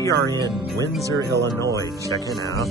We are in Windsor, Illinois, checking out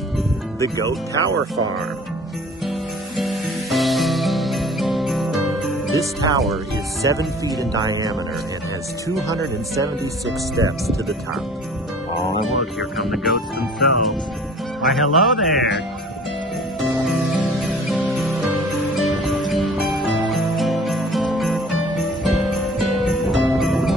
the Goat Tower Farm. This tower is 7 feet in diameter and has 276 steps to the top. Oh, look, here come the goats themselves. Why, hello there.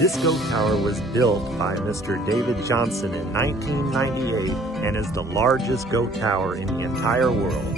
This goat tower was built by Mr. David Johnson in 1998 and is the largest goat tower in the entire world.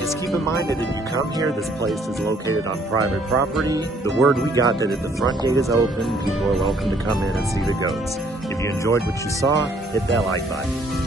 Just keep in mind that if you come here, this place is located on private property. The word we got that if the front gate is open, people are welcome to come in and see the goats. If you enjoyed what you saw, hit that like button.